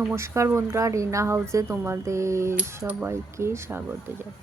নমস্কার বন্ধুরা রিনা হাউসে তোমাদের সবাইকে স্বাগত জানাই।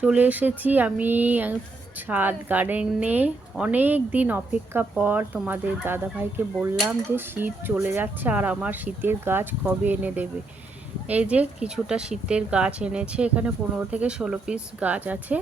চলে এসেছি আমি ছাদ গার্ডেনে। অনেক দিন অপেক্ষা পর তোমাদের দাদাভাইকে বললাম যে শীত চলে যাচ্ছে আর আমার শীতের গাছ কবে এনে দেবে। এই যে কিছুটা শীতের গাছ এনেছে এখানে পনেরো থেকে ষোলো পিস গাছ আছে।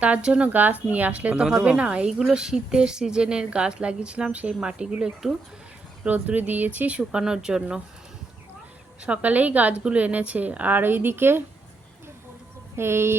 তার জন্য গাছ নিয়ে আসলে তো হবে না। এইগুলো শীতের সিজনের গাছ লাগিয়েছিলাম সেই মাটিগুলো একটু রোদ্রে দিয়েছি শুকানোর জন্য। সকালেই গাছগুলো এনেছে। আর এইদিকে এই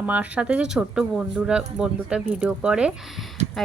আমার সাথে যে ছোট্ট বন্ধুরা, বন্ধুটা ভিডিও করে,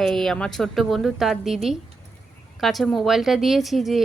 এই আমার ছোট্ট বন্ধু তার দিদি। কাছে মোবাইলটা দিয়েছি যে,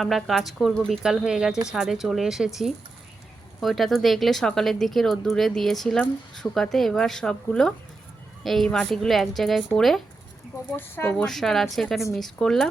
আমরা কাজ করব, বিকাল হয়ে গেছে, ছাদে চলে এসেছি। ওইটা তো দেখলে সকালের দিকে রোদ্দুরে দিয়েছিলাম শুকাতে। এবার সবগুলো এই মাটিগুলো এক জায়গায় করে গোবর সার আছে এখানে মিস করলাম।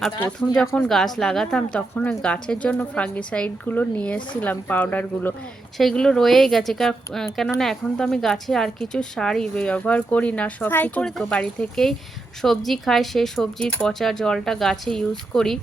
আর প্রথম যখন গাছ লাগাতাম তখন গাছের জন্য ফাঙ্গিসাইডগুলো নিয়ে এসেছিলাম পাউডারগুলো সেইগুলো রয়েই গেছে কার- কেননা এখন তো আমি গাছে আর কিছু সারই ব্যবহার করি না সব কিছু বাড়ি থেকেই সবজি খাই সেই সবজির পচা জলটা গাছে ইউজ করি।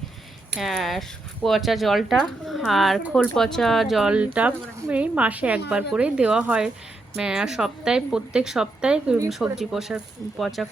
পচা জলটা আর খোল পচা জলটা এই মাসে একবার করেই দেওয়া হয়। সপ্তাহে, প্রত্যেক সপ্তাহে সবজি পচা পচা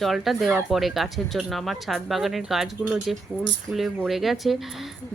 জলটা দেওয়া পড়ে গাছের জন্য। আমার ছাদ বাগানের গাছগুলো যে ফুল ফুলে ভরে গেছে,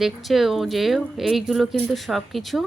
দেখছে ও যে এইগুলো কিন্তু সব কিছু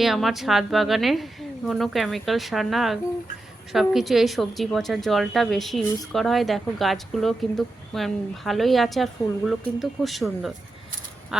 এ আমার ছাদ বাগানের কোনো কেমিক্যাল সার না সব কিছু এই সবজি পচা জলটা বেশি ইউজ করা হয়। দেখো গাছগুলো কিন্তু ভালোই আছে আর ফুলগুলো কিন্তু খুব সুন্দর।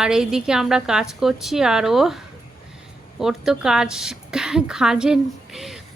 আর এইদিকে আমরা কাজ করছি, আর ও ওর তো কাজ কাজের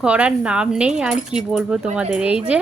করার নাম নেই আর কি বলব তোমাদের? এই যে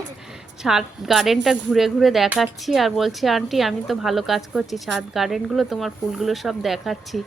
ছাদ গার্ডেনটা ঘুরে ঘুরে দেখাচ্ছি আর বলছি আন্টি আমি তো ভালো কাজ করছি। ছাদ গার্ডেনগুলো তোমার ফুলগুলো সব দেখাচ্ছি।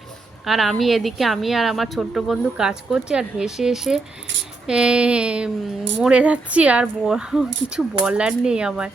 আর আমি এদিকে আমি আর আমার ছোট্ট বন্ধু কাজ করছি আর হেসে হেসে এ, মরে যাচ্ছি আর কিছু বলার নেই আমার।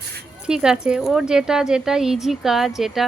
ঠিক আছে ওর যেটা যেটা ইজি কাজ যেটা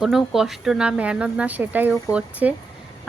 কোনো কষ্ট না মেহনত না সেটাই ও করছে।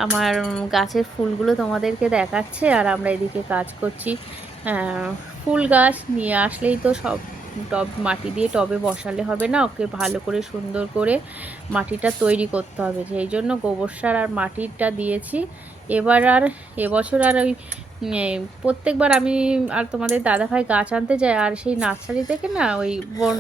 আমার গাছের ফুলগুলো তোমাদেরকে দেখাচ্ছে আর আমরা এদিকে কাজ করছি। ফুল গাছ নিয়ে আসলেই তো সব টব, মাটি দিয়ে টবে বসালে হবে না, ওকে ভালো করে সুন্দর করে মাটিটা তৈরি করতে হবে। সেই জন্য গোবর সার আর মাটিটা দিয়েছি। এবার আর এবছর আর ওই প্রত্যেকবার আমি আর তোমাদের দাদাভাই গাছ আনতে যাই, আর সেই নার্সারি থেকে না ওই বন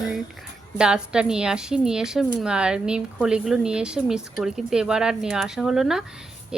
ডাস্টটা নিয়ে আসি, নিয়ে এসে আর নিম খলিগুলো নিয়ে এসে মিক্স করি। কিন্তু এবার আর নিয়ে আসা হলো না।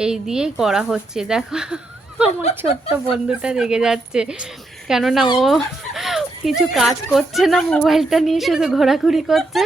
এই দিয়েই করা হচ্ছে। দেখো, আমার ছোট্ট বন্ধুটা রেগে যাচ্ছে। কেননা ও কিছু কাজ করছে না, মোবাইলটা নিয়ে শুধু ঘোরাঘুরি করছে।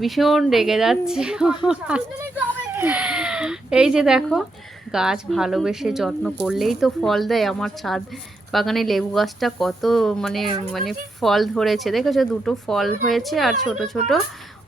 ভীষণ রেগে যাচ্ছে। এই যে দেখো, গাছ ভালোবেসে যত্ন করলেই তো ফল দেয়। আমার ছাদ বাগানে লেবু গাছটা কত মানে মানে ফল ধরেছে। দেখেছ? দুটো ফল হয়েছে আর ছোট ছোট,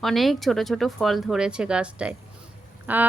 অনেক ছোট ছোট ফল ধরেছে গাছটায়।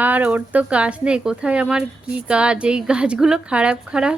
আর ওর তো কাজ নেই, কোথায় আমার কি কাজ? এই গাছগুলো খারাপ খারাপ,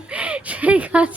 সেই গাছ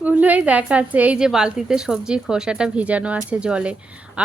গুলোই দেখাচ্ছে। এই যে বালতিতে সবজির খোসাটা ভিজানো আছে জলে।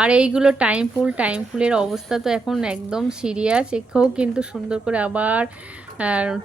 আর এইগুলো টাইম ফুল টাইম ফুলের অবস্থা তো এখন একদম সিরিয়াস। একেও কিন্তু সুন্দর করে আবার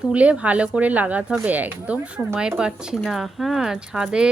তুলে ভালো করে লাগাতে হবে। একদম সময় পাচ্ছি না। হ্যাঁ ছাদে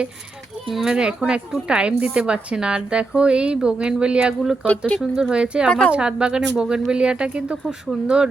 মানে এখন একটু টাইম দিতে পারছি না। আর দেখো এই বোগেনবেলিয়াগুলো কত সুন্দর হয়েছে। আমার ছাদ বাগানে বোগেনবেলিয়াটা কিন্তু খুব সুন্দর।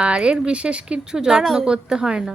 আর এর বিশেষ কিছু যত্ন করতে হয় না।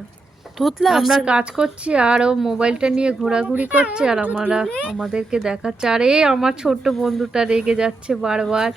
ধুতলা আমরা কাজ করছি আর ও মোবাইলটা নিয়ে ঘোরাঘুরি করছে আর আমরা আমাদেরকে দেখাচ্ছে। আর এই আমার ছোট্ট বন্ধুটা রেগে যাচ্ছে বারবার।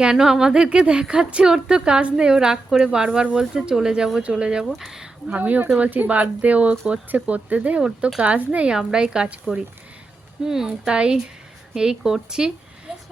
কেন আমাদেরকে দেখাচ্ছে? ওর তো কাজ নেই। ও রাগ করে বারবার বলছে চলে যাব চলে যাব। আমি ওকে বলছি বাদ দে ও করছে করতে দে। ওর তো কাজ নেই আমরাই কাজ করি। হুম তাই এই করছি।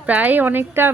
প্রায় অনেকটা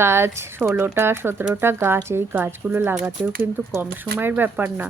গাছ ষোলোটা সতেরোটা গাছ এই গাছগুলো লাগাতেও কিন্তু কম সময়ের ব্যাপার না।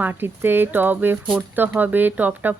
মাটিতে টবে ভরতে হবে, টবটা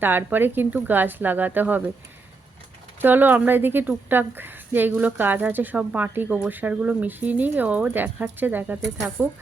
তারপরে কিন্তু গাছ লাগাতে হবে। চলো আমরা এদিকে টুকটাক যেগুলো কাজ আছে সব মাটি গোবর সারগুলো মিশিয়ে নিই, ও দেখাচ্ছে, দেখাতে থাকুক।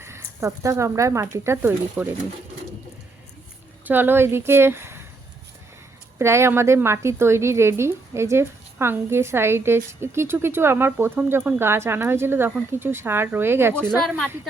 তবতক আমরা মাটিটা তৈরি করে নিই। চলো এদিকে প্রায় আমাদের মাটি তৈরি রেডি। এই যে ফাঙ্গি সাইডে কিছু কিছু আমার প্রথম যখন গাছ আনা হয়েছিল তখন কিছু সার রয়ে গেছিল।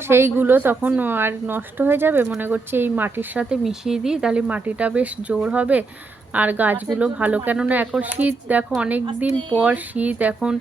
সেইগুলো তখন আর নষ্ট হয়ে যাবে। মনে করছি এই মাটির সাথে মিশিয়ে দিই তাহলে মাটিটা বেশ জোর হবে। আর গাছগুলো ভালো কেননা এখন শীত দেখো অনেক দিন পর শীত এখন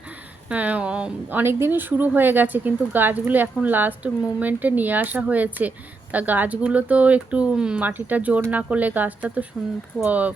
অনেক দিনই শুরু হয়ে গেছে কিন্তু গাছগুলো এখন লাস্ট মুমেন্টে নিয়ে আসা হয়েছে। তা গাছগুলো তো একটু মাটিটা জোর না করলে গাছটা তো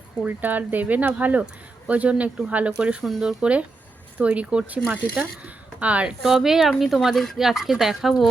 ফুলটা আর দেবে না ভালো। ওই জন্য একটু ভালো করে সুন্দর করে তৈরি করছি মাটিটা। আর তবে আমি তোমাদের আজকে দেখাবো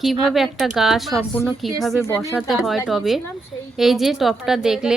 কীভাবে একটা গাছ সম্পূর্ণ কীভাবে বসাতে হয় টবে এই যে টবটা দেখলে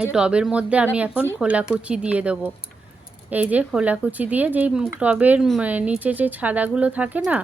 এই টবের মধ্যে আমি এখন খোলাকুচি দিয়ে দেবো। এই যে খোলাকুচি দিয়ে যেই টবের নিচে যে ছাদাগুলো থাকে না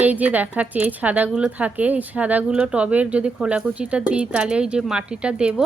এই যে দেখাচ্ছে এই ছাদাগুলো থাকে এই ছাদাগুলো টবের যদি খোলাকুচিটা দিই তাহলে ওই যে মাটিটা দেব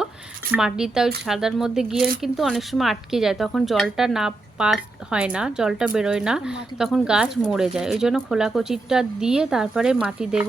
মাটিটা ওই ছাদার মধ্যে গিয়ে কিন্তু অনেক সময় আটকে যায় তখন জলটা না পাস হয় না জলটা বেরোয় না তখন গাছ মরে যায়। ওই জন্য খোলাকুচিটা দিয়ে তারপরে মাটি দেব।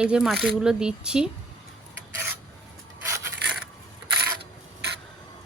এই যে মাটিগুলো দিচ্ছি।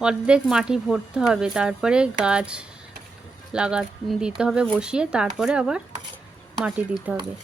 অর্ধেক মাটি ভরতে হবে তারপরে গাছ লাগা দিতে হবে বসিয়ে তারপরে আবার মাটি দিতে হবে।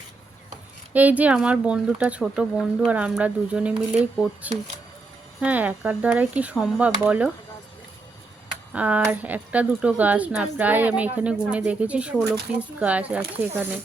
এই যে আমার বন্ধুটা, ছোট বন্ধু আর আমরা দুজনে মিলেই করছি। হ্যাঁ একার দ্বারাই কি সম্ভব বলো? আর একটা দুটো গাছ না, প্রায় আমি এখানে গুনে দেখেছি, ষোলো পিস গাছ আছে এখানে।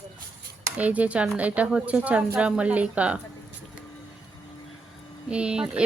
এই যে চান- এটা হচ্ছে চন্দ্রা মল্লিকা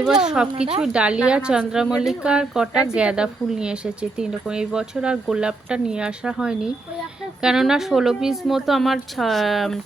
এবার সব কিছু ডালিয়া চন্দ্রমল্লিকা আর কটা গাঁদা ফুল নিয়ে এসেছে। তিন রকম। এই বছর আর গোলাপটা নিয়ে আসা হয়নি। কেননা ষোলো পিস মতো আমার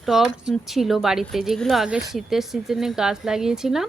টব ছিল বাড়িতে। যেগুলো আগে শীতের সিজনে গাছ লাগিয়েছিলাম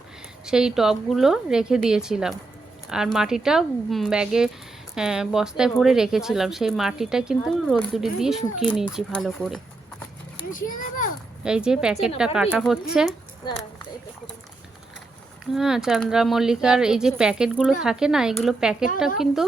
সেই টবগুলো রেখে দিয়েছিলাম। আর মাটিটা ব্যাগে বস্তায় ভরে রেখেছিলাম। সেই মাটিটা কিন্তু রোদ্দুরি দিয়ে শুকিয়ে নিয়েছি ভালো করে। এই যে প্যাকেটটা কাটা হচ্ছে। হ্যাঁ চন্দ্রামল্লিকার এই যে প্যাকেটগুলো থাকে না, এগুলো প্যাকেটটা কিন্তু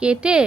কেটে,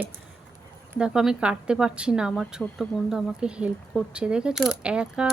দেখো আমি কাটতে পারছি না, আমার ছোট্ট বন্ধু আমাকে হেল্প করছে, দেখেছ? একা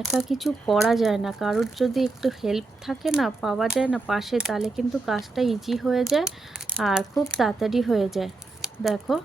একা কিছু করা যায় না, কারোর যদি একটু হেল্প থাকে না, পাওয়া যায় না পাশে, তাহলে কিন্তু কাজটা ইজি হয়ে যায় আর খুব তাড়াতাড়ি হয়ে যায়, দেখো।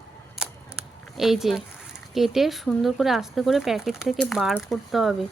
এই যে, কেটে সুন্দর করে আস্তে করে প্যাকেট থেকে বার করতে হবে।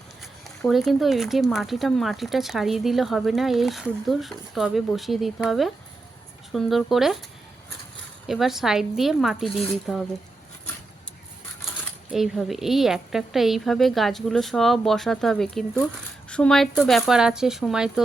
করে কিন্তু এই যে মাটিটা মাটিটা ছাড়িয়ে দিলে হবে না, এই শুদ্ধ টবে বসিয়ে দিতে হবে, সুন্দর করে। এবার সাইড দিয়ে মাটি দিয়ে দিতে হবে। এইভাবে, এই একটা একটা এইভাবে গাছগুলো সব বসাতে হবে, কিন্তু সময়ের তো ব্যাপার আছে, সময় তো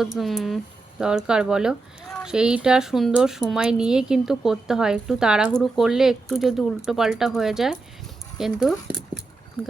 দরকার বলো। সেইটা সুন্দর সময় নিয়ে কিন্তু করতে হয়, একটু তাড়াহুড়ো করলে একটু যদি উল্টো পাল্টা হয়ে যায়, কিন্তু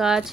গাছ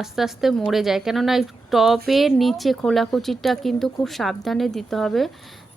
আস্তে আস্তে মরে যায়। কেননা টবের নিচে খোলাকুচিটা কিন্তু খুব সাবধানে দিতে হবে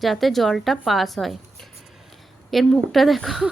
যাতে জলটা পাস হয়। এর মুখটা দেখো।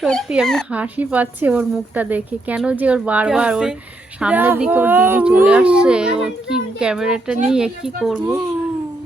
সত্যি, আমি হাসি পাচ্ছে ওর মুখটা দেখে। কেন যে ওর বারবার ওর সামনের দিকে ওর দিদি চলে আসছে, ওর কি ক্যামেরাটা নিয়ে কি করব?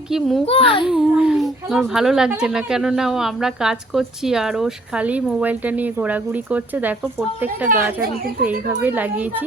কি মুখ? ওর ভালো লাগছে না কেননা ও আমরা কাজ করছি আর ও খালি মোবাইলটা নিয়ে ঘোরাঘুরি করছে। দেখো প্রত্যেকটা গাছ আমি কিন্তু এইভাবেই লাগিয়েছি।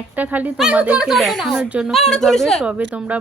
একটা খালি তোমাদেরকে দেখানোর জন্য কীভাবে তবে তোমরা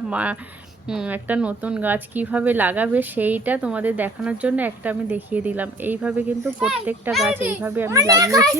একটা নতুন গাছ কীভাবে লাগাবে সেইটা তোমাদের দেখানোর জন্য একটা আমি দেখিয়ে দিলাম। এইভাবে কিন্তু প্রত্যেকটা গাছ এইভাবে আমি লাগিয়েছি।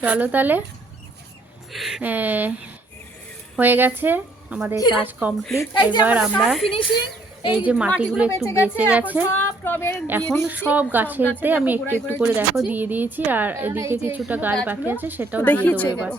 চলো তাহলে। হয়ে গেছে আমাদের কাজ কমপ্লিট। এবার আমরা এই যে মাটিগুলো একটু বেঁচে গেছে এখন সব গাছেতে আমি একটু একটু করে দেখো দিয়ে দিয়েছি আর এদিকে কিছুটা গাছ বাকি আছে সেটাও দিয়ে দেবো এবার।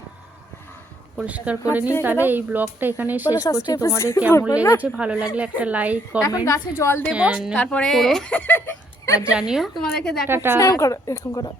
পরিষ্কার করে নিই তাহলে এই ব্লগটা এখানে শেষ করছি। তোমাদের কেমন লেগেছে? ভালো লাগলে একটা লাইক কমেন্ট গাছে জল দেব তারপরে আর জানিও। তোমাদেরকে করো এরকম করো।